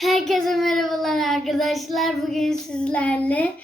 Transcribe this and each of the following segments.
Herkese merhabalar arkadaşlar. Bugün sizlerle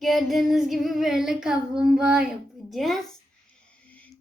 gördüğünüz gibi böyle kaplumbağa yapacağız.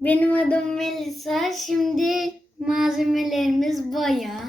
Benim adım Melisa. Şimdi malzemelerimiz boya,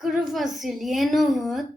kuru fasulye, nohut,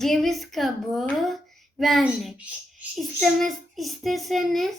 ceviz kabuğu ve annek. İstemez, isteseniz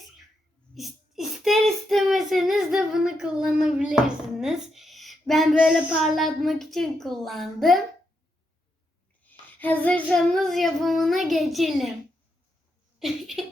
is- ister istemeseniz de bunu kullanabilirsiniz. Ben böyle parlatmak için kullandım. Hazırsanız yapımına geçelim.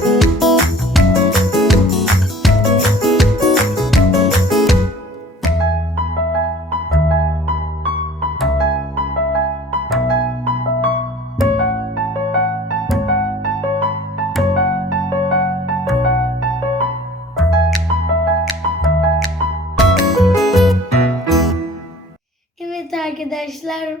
arkadaşlar,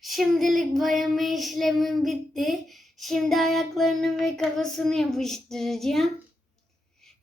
şimdilik boyama işlemim bitti. Şimdi ayaklarını ve kafasını yapıştıracağım.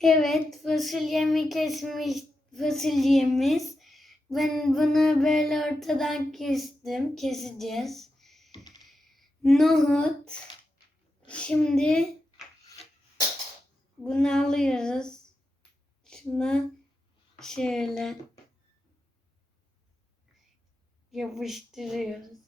Evet, fasulyemi kesmiş fasulyemiz. Ben bunu böyle ortadan kestim. Keseceğiz. Nohut. Şimdi bunu alıyoruz. Şuna şöyle yapıştırıyoruz.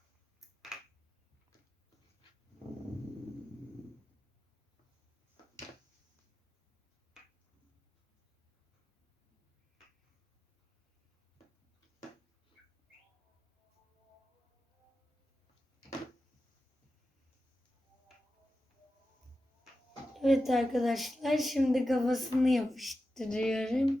Evet arkadaşlar şimdi kafasını yapıştırıyorum.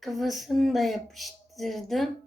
Kafasını da yapıştırdım.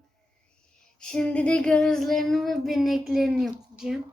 Şimdi de gözlerini ve beneklerini yapacağım.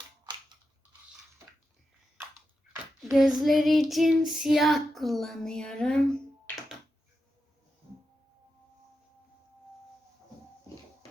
Gözleri için siyah kullanıyorum.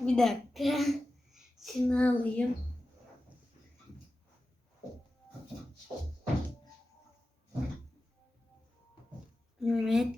Bir dakika. Şunu alayım. Evet.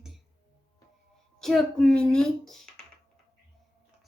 Çok minik.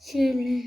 Şöyle.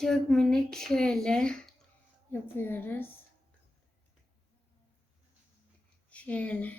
Çok minik şöyle yapıyoruz. Şöyle.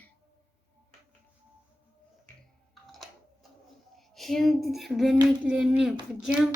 Şimdi de beneklerini yapacağım.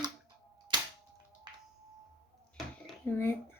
Evet.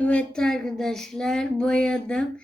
Evet arkadaşlar boyadım.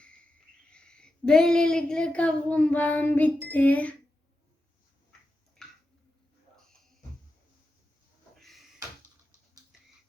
Böylelikle kaplumbağam bitti.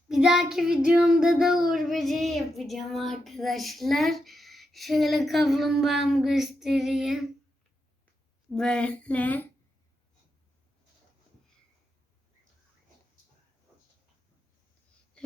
Bir dahaki videomda da uğur böceği yapacağım arkadaşlar. Şöyle kaplumbağamı göstereyim. Böyle.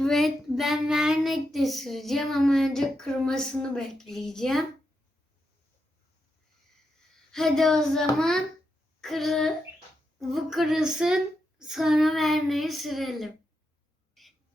Evet ben vernek de süreceğim ama önce kırmasını bekleyeceğim. Hadi o zaman kırı, bu kırısın sonra verneği sürelim.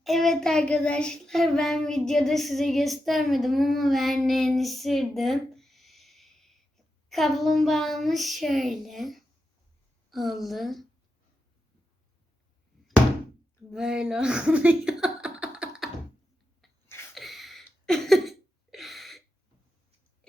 Evet arkadaşlar ben videoda size göstermedim ama verneğini sürdüm. Kaplumbağamız şöyle oldu. Böyle oluyor.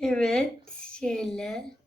Evet şöyle.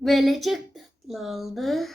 Böyle çok tatlı oldu.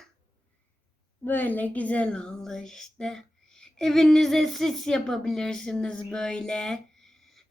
Böyle güzel oldu işte. Evinize siz yapabilirsiniz böyle.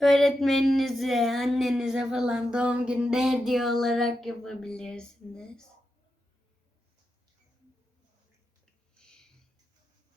Öğretmeninize, annenize falan doğum gününde hediye olarak yapabilirsiniz.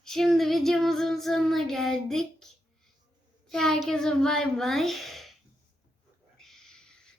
Şimdi videomuzun sonuna geldik. Herkese bay bay.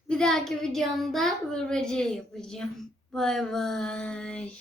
Bir dahaki videomda böceği yapacağım. Bay bay.